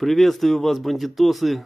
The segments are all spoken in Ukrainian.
Приветствую вас, бандитосы.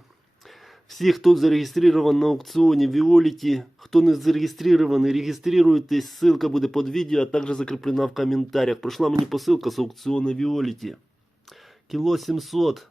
Всіх, хто зареєстрирован на аукціоні Віоліті. Хто не зареєстрований, реєструйтесь. Ссылка буде під відео, а також закріплена в коментарях. Прийшла мені посилка з аукціону Віоліті. Кіло 700,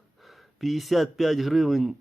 55 гривень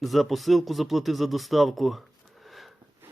за посилку заплатив за доставку.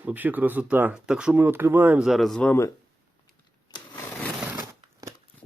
Вообще красота. Так що ми відкриваємо зараз з вами.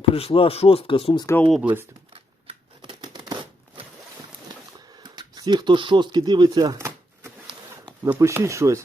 Прийшла шостка, Сумська область. Всі, хто шостки дивиться, напишіть щось.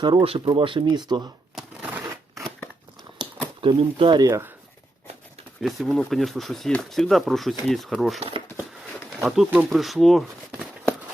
Хороше про ваше місто. В коментарях. Если воно, конечно, щось є. Всегда про щось є хороше. А тут нам прийшло.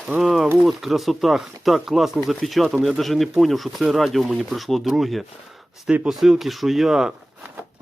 А, вот красота. Так класно запечатано. Я даже не поняв, що це радіо мені прийшло друге. З тієї посилки, що я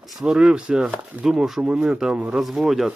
сварився, думав, що мене там розводять.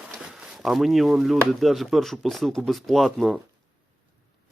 А мені вон люди навіть першу посилку безплатно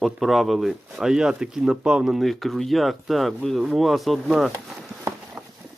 відправили. А я такий напав на них, кажу, як так, у вас одна,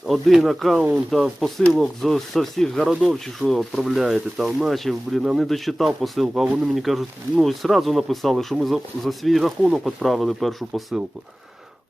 один аккаунт посилок з, з всіх городов чи що відправляєте. Там, наче, блін, а не дочитав посилку, а вони мені кажуть, ну зразу написали, що ми за, за свій рахунок відправили першу посилку.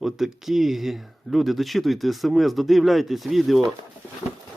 Отакі люди, дочитуйте смс, додивляйтесь відео,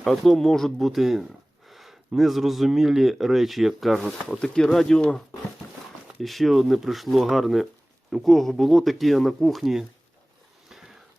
а то можуть бути незрозумілі речі, як кажуть. Отаке радіо. Ще одне прийшло гарне. У кого було таке на кухні.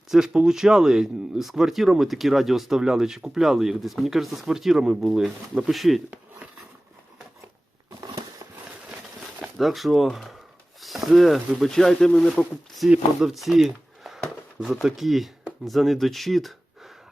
Це ж получали, з квартирами такі радіо вставляли чи купляли їх десь. Мені кажеться, з квартирами були. Напишіть. Так що все, вибачайте мене покупці, продавці за такий за недочіт.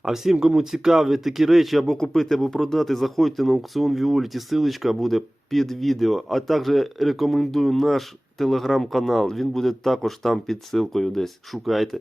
А всім, кому цікаві такі речі або купити, або продати, заходьте на аукціон Віоліті. Силочка буде під відео. А також рекомендую наш телеграм-канал. Він буде також там під ссылкою десь. Шукайте.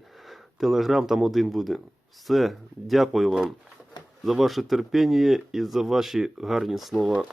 Телеграм там один буде. Все, дякую вам за ваше терпіння і за ваші гарні слова.